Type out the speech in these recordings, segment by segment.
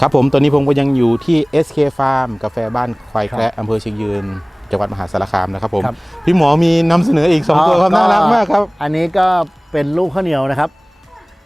ครับผมตอนนี้ผมก็ยังอยู่ที่ SK Farm กาแฟบ้านควายแคระอำเภอเชียงยืน จังหวัดมหาสารคามนะครับผมครับพี่หมอมีนำเสนออีก 2 ตัวครับน่ารักมากครับ อันนี้ก็เป็นลูกข้าวเหนียวนะครับ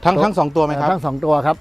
ทั้งทั้งสองตัวไหมครับทั้งสองตัวครับ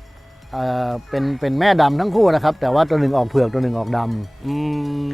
เอ่อเป็นเป็นแม่ดำทั้งคู่นะครับ แต่ว่าตัวหนึ่งออกเผือกตัวหนึ่งออกดำอื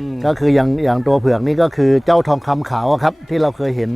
มก็คืออย่างอย่างตัวเผือกนี่ก็คือเจ้าทองคำขาวอะครับ ที่เราเคยเห็น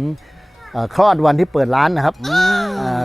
เอ่อคลอดวันที่เปิดร้านนะครับอืมอ่า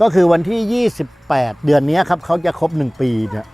ก็คือวันที่ 28 เดือนนี้ครับเขาจะครบ 1 ปีเนี่ย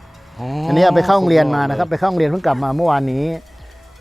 อันนี้เอาไปเข้าโรงเรียนมานะครับ ไปเข้าโรงเรียนเพิ่งกลับมาเมื่อวานนี้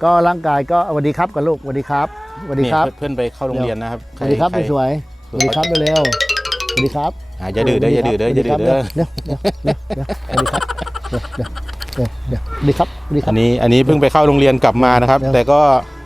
ก็ร่างกายก็สวัสดีครับกับลูกสวัสดีครับสวัสดีครับเนี่ยเพื่อนไปเข้าโรงเรียนนะครับสวัสดีครับใครสวยๆสวัสดีครับเร็วๆสวัสดีครับอ่าอย่าดื้อเด้ออย่าดื้อเด้ออย่าดื้อเด้อเดี๋ยวเดี๋ยวเดี๋ยวเดี๋ยวสวัสดีครับเดี๋ยวเดี๋ยวเดี๋ยวเดี๋ยวสวัสดีครับสวัสดีคอัรับนนี้อันนี้เพิ่งไปเข้าโรงเรียนกลับมานะครับเดี๋ยวแต่ก็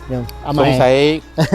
เดี๋ยวเอาสใหม่งสัย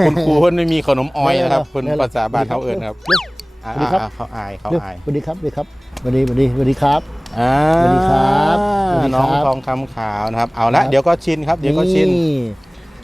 คุณครูเพิ่นไม่มีขนมออยนะครับเดี๋เพิ่ยวนเดี๋ยวภาษาบ้านเขาเอิญครับเดี๋ยวอ่า สวัสดีครับอ่าเขาอายเขาเดี๋ยวอายสวัสดีครับสวัสดีครับสวัสดีสวัสดีสวัสดีครับอ่าสวัสดีครับสวัสดีครับน้องทองคำขาวนะครับ เอาละครับเดี๋ยวก็ชินครับ เดี๋ยวก็ชิน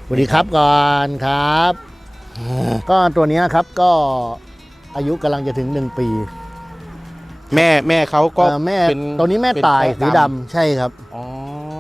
สวัสดีครับก่อนครับ ก็ตัวเนี้ยครับก็อายุกำลังจะถึง1ปี แม่แม่เขาก็เอ่อแม่เป็นตัวนี้แม่เป็นตายแพะสีดำใช่ครับอ๋อ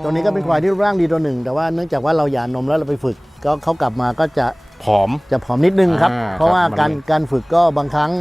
ตัวนี้ก็เป็นควายที่รูปร่างดีตัวหนึ่ง แต่ว่าเนื่องจากว่าเราหย่านมแล้วเราไปฝึก ก็เขากลับมาก็จะผอมจะผอมนิดนึงครับอ่าเพราะว่าครับมันการการฝึกก็บางครั้ง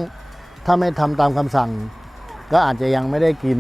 ถ้าไม่ทำตามคำสั่ง ก็อาจจะยังไม่ได้กิน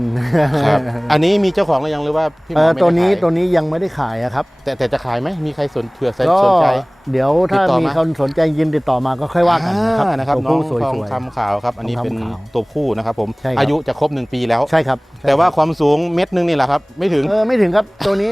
ครับอันนี้มีเจ้าของหรือยังหรือว่าพี่หมเอออไม่ได้ตัวนี้ขายตัวนี้ยังไม่ได้ขายอะครับแต่แต่จะขายไหมมีใครสนเผื่อก็สนใจ เดี๋ยวถ้าติดต่อมีมา คนสนใจยินติดต่อมาก็ค่อยว่ากันนะครับอ่านะครับตัวน้องผู้สวยทองๆคำขาวครับ อันนี้ทองคำเป็นขาวตัวผู้นะครับผมใช่ครับ อายุจะครบหนึ่งปีแล้วใช่ครับใช่แต่ว่าครับความสูงเม็ดนึงนี่แหละครับ ไม่ถึงเออไม่ถึงครับตัวนี้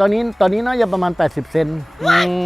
ตอนนี้ตอนนี้น่าจะประมาณ 80 เซน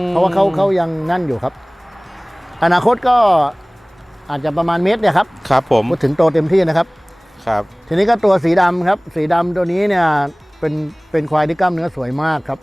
เพราะว่าเขาเขายังนั่นอยู่ครับ อนาคตก็ อาจจะประมาณเมตรเนี่ยครับครับผมพูดถึงโตเต็มที่นะครับครับ ทีนี้ก็ตัวสีดำครับ สีดำตัวนี้เนี่ยเป็นเป็นควายที่กล้ามเนื้อสวยมากครับ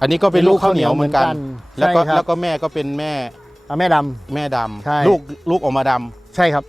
อันนี้ก็เป็นลูกข้าวเหนียวเหมือนกัน แล้วก็ใช่ครับแล้วก็แม่ก็เป็นแม่อะแม่ดำ แม่ดใช่ำลูกลูกออกมาดำใช่ครับ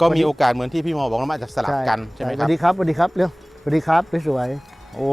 ก็มีโอกาสเหมือนที่พี่หมอบอกว่ามันอาจจะสลับกันใช่ไหมคสรับวัสดีครับสวัสดีครับเร็วสวัสดีครับสวย โอ้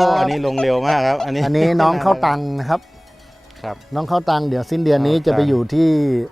ครับ อันนี้ลงเร็วมากครับ อันนี้ ๆอันนี้น้องเข้าตังค์นะครับ ครับน้องเข้าตังค์เดี๋ยวสิ้นเดือนนี้เข้าตังค์จะไปอยู่ที่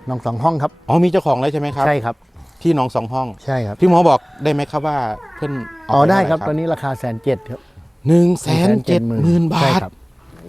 หนองสองห้องครับอ๋อมีเจ้าของแล้วใช่ไหมครับใช่ครับ ที่หน้องสองห้องใช่ครับพี่หมอบอกได้ไหมครับว่าเพื่อนอ๋อเาปได้เท่าหครับตอนนี้ราคาแสนเจ็ดครับหนึ่งแสนเจ็ดหมื่นบาใช่ทครับ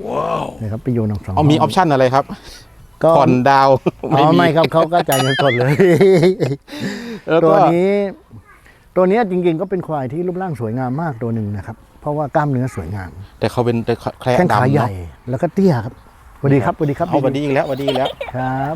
ว้าวนี่ครับไปอยู่หนองสองอ๋อมีออปชั่นอะไรครับก็ผ่อนดาวน์อ๋อไม่ครับเขาก็จ่ายเงินสดเลยแล้วตัก็วนี้ ตัวเนี้ยจริงๆก็เป็นควายที่รูปร่างสวยงามมากตัวหนึ่งนะครับ เพราะว่ากล้ามเนื้อสวยงาม แต่เขาเป็นแต่แคระแข้งขาดำใหญ่เนาะแล้วก็เตี้ยครับ สวัสดีครับสวัสดีครับเอาวันดีอีกแล้ววันดีอีกแล้วครับ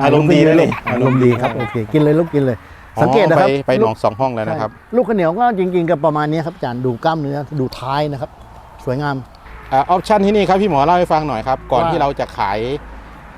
อารมณ์ดีนะนี่อารมณ์ดีครับโอเคกินเลยลูกกินเลย สังเกตนะครับอ๋อไปไปหนองสองห้องแล้วนะครับใช่ลูกข้าวเหนียวก็จริงๆกับประมาณนี้ครับอาจารย์ดูกล้ามเนื้อดูท้ายนะครับ สวยงามออปชั่นที่นี่ครับพี่หมอเล่าให้ฟังหน่อยครับก่อนว่าที่เราจะขาย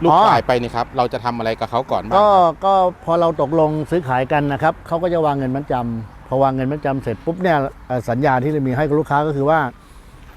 ลูกอ๋อขายไปนี่ครับเราจะทำอะไรกับเขาก่อนบ้างก็ครับก็พอเราตกลงซื้อขายกันนะครับเขาก็จะวางเงินมัดจำพอวางเงินมัดจำเสร็จปุ๊บเนี่ยเอ่อสัญญาที่เรามีให้กับลูกค้าก็คือว่า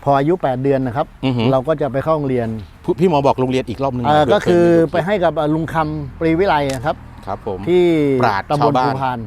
พออายุ 8 เดือนนะครับ อือหือ เราก็จะไปเข้าโรงเรียนพี่พี่หมอบอกโรงเรียนอีกรอบหนึงเอ่อเผื่ก็คือเนไปให้กับเอ่อลุงคำปรีวิไลนะครับ ครับผม ที่ปราชญ์ตำบลชาวบ้าน ภูพาน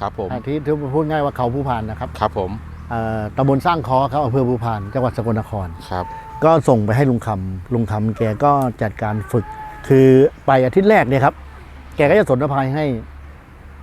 ครับผมอ่าที่ที่พูดง่ายว่าเขาภูพานนะครับครับผมเอ่อตำบลสร้างคอครับอำเภอภูพานจังหวัดสกลนคร ครับก็ส่งไปให้ลุงคำลุงคำแกก็จัดการฝึก คือไปอาทิตย์แรกเนี่ยครับ แกก็จะสนทภายให้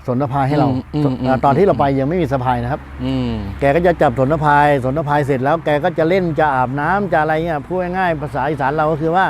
สนทภายให้เราอืมอืมอืมเอ่อตอนที่เราไปยังไม่มีสะพายนะครับ อืม แกก็จะจับสนทภายสนทภายเสร็จแล้วแกก็จะเล่นจะอาบน้ำจะอะไรเงี้ยพูดง่ายๆภาษาอีสานเราก็คือว่า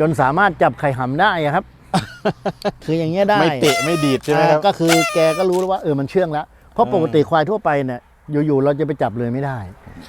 จนสามารถจับไข่หำได้อะครับ คืออย่างเงี้ยได้ไม่เตะไม่ดีดใช่ไหมครับ อ่าก็คือแกก็รู้แล้วว่าเออมันเชื่องแล้วเพราะอืมปกติควายทั่วไปเนี่ย อยู่ๆเราจะไปจับเลยไม่ได้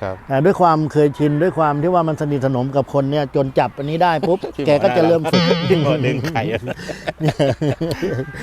ครับ อ่าด้วยความเคยชินด้วยความที่ว่ามันสนิทสนมกับคนเนี่ยจนจับอันนี้ได้ปุ๊บพี่หมอ แกก็จะเริ่มฝึกพี่หมอดึงไข่อะ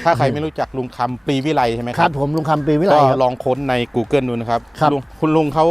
ถ้าใครไม่รู้จักลุงคำปรีวิไลใช่ไหมคครัรับบผมลุงคำปีวิไลก็ครับ ลองค้นใน Google ดูนะครับครับ ลุงคุณลุงเขา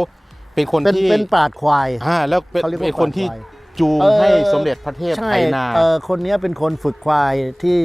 เป็นคนเป็นที่เป็นปราดควาย อ่าแล้วเป็นเขาเรียกว่าเป็นคนที่ปราชญ์ควายจูงเออให้สมเด็จพระเทพใช่ไถนา เออคนเนี้ยเป็นคนฝึกควายที่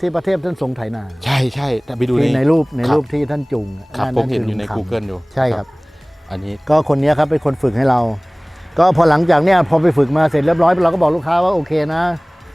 ที่ประเทศท่านทรงไถนาใช่ใช่แต่ไปดูที่ในในรูปในครับรูปที่ท่านจุงครับนั่นผมเห็นอยู่ในคืลุงคำ Google อยู่ใช่ครับ อันนี้ก็คนเนี้ยครับเป็นคนฝึกให้เรา ก็พอหลังจากเนี้ยพอไปฝึกมาเสร็จเรียบร้อยเราก็บอกลูกค้าว่าโอเคนะ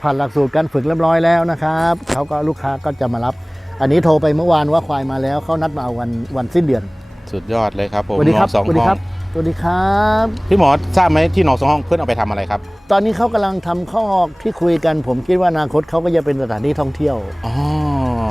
ผ่านหลักสูตรการฝึกเรียบร้อยแล้วนะครับเขาก็ลูกค้าก็จะมารับ อันนี้โทรไปเมื่อวานว่าควายมาแล้วเขานัดมาเอาวันวันสิ้นเดือน สุดยอดเลยครับผมสวัสดีครับหนองสองสวัสดีห้คอรังบ สวัสดีครับ พี่หมอทราบไหมที่หนองสองห้องเพื่อนเอาไปทำอะไรครับ ตอนนี้เขากำลังทำข้อที่คุยกัน ผมคิดว่าอนาคตเขาก็จะเป็นสถานที่ท่องเที่ยวอ๋อ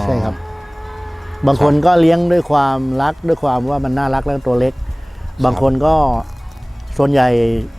ใช่ครับ บางคนก็เลี้ยงด้วยความรักด้วยความว่ามันน่ารักแล้วตัวเล็ก บางคนก็ส่วนใหญ่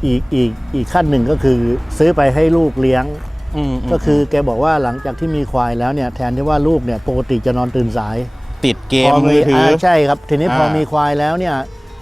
อีกอีกอีกขั้นหนึ่งก็คือ ซื้อไปให้ลูกเลี้ยงอืมก็คือแกบอกว่าหลังจากที่มีควายแล้วเนี่ยแทนที่ว่าลูกเนี่ยปกติจะนอนตื่นสาย ติดเกมพมือถือใช่ครับ ทีนี้พออ่ามีมีควายแล้วเนี่ย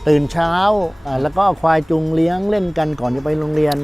ตื่นเช้าอ่าแล้วก็ควายจุงเลี้ยงเล่นกันก่อนจะไปโรงเรียน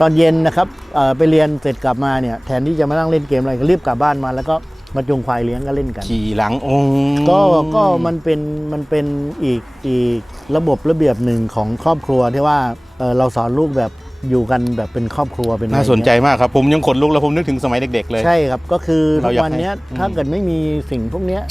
ตอนเย็นนะครับเอ่อไปเรียนเสร็จกลับมาเนี่ยแทนที่จะมานั่งเล่นเกมอะไรก็รีบกลับบ้านมา แล้วก็มาจุงควายเลี้ยงก็เล่นกัน ขี่หลังองค์ก็ก็มันเป็นมันเป็นอีกอีกระบบระเบียบหนึ่งของครอบครัวที่ว่าเอ่อเราสอนลูกแบบอยู่กันแบบเป็นครอบครัวเป็นอะไรน่าสนใจเงี้ยมากครับผมยังขนลุกแล้วผมนึกถึงสมัยเด็ก ๆ เลยใช่ครับก็คือทุเรากอยากวันเนี้ยให้ถ้าเกิดไม่มีสิ่งพวกเนี้ย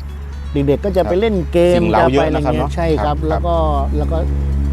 เด็กๆก็จะไปเล่นเกมสิ่งเร้าจะเยไปอะอะไรนะครับเงี้เนยอะใช่คครัรับบ แล้วก็แล้วก็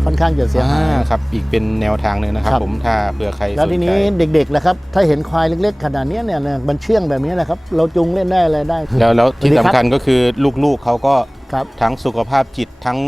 ค่อนข้างจะเสียหาย อ่าครับอีกเป็นแนวทางหนึ่งนะครับ ครับ ผมถ้าเผื่อใครแล้วสนทีใจ นี้เด็กๆนะครับ ถ้าเห็นควายเล็กๆขนาดเนี้ยเนี่ยเนี่ยมันเชื่องแบบนี้นะครับ เราจูงเล่นได้อะไรได้ แล้วแล้วที่สวัสดีครับสำคัญก็คือลูกๆเขาก็ครับ ทั้งสุขภาพจิตทั้ง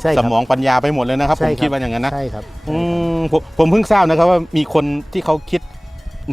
ใช่คสรับมองปัญญาไปหมดเลยนะครับ ใช่ผมครับ คิดว่าอย่างนั้นนะใช่ครับอืมผมผมเพิ่งทราบนะครับว่ามีคนที่เขาคิด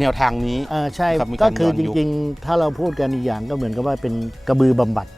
แนวทางนี้ อ่าใช่ครับมีการก็คือย้อนจยุค ริง ๆ ถ้าเราพูดกันอีกอย่างก็เหมือนกับว่าเป็นกระบือบำบัดอ่าอ่าอ่า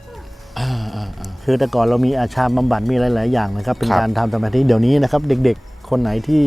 คือแต่ก่อนเรามีอาชาบำบัดมีหลาย ๆ อย่างนะครับ เป็นครับการทำสมาธิเดี๋ยวนี้นะครับ เด็กๆ คนไหนที่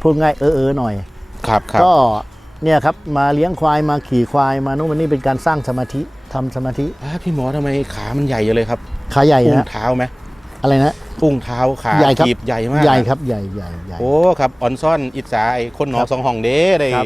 พูดง่ายเออเออๆหน่อยครับครับก็เนี่ยครับมาเลี้ยงควายมาขี่ควายมาโน่นมานี่เป็นการสร้างสมาธิทำสมาธิอ่าพี่หมอทำไมขามันใหญ่เลยครับขาใหญ่อุ้งนะเท้าไหมอะไรนะอุ้งเท้าขาใหญ่ครับจีบใหญ่มากใหญ่ครับใหญ่ใหญ่ใหญ่โอ้ครับออนซ่อนอิจฉาไอ้คนหนอครับสองห้องเด้ได้ครับ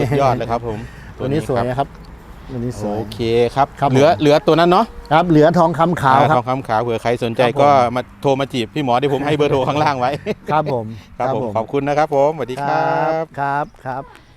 สุดยอดเลยครับผม ตัวนี้สวยครับนะครับตั วนี้สวย โอเคครับ ครับเหลือผมเหลือตัวนั้นเนาะครับ เหลือทองคำขาวคทรัอบ งคำขาวเผื่อใครสนใจครับผม ก็มาโทรมาจีบพี่หมอเดี๋ยวผมให้เบอร์โทรข้างล่างไว้ ครับผมครับผมขอบคุณนะครับผมสวัสดีครับครับครับ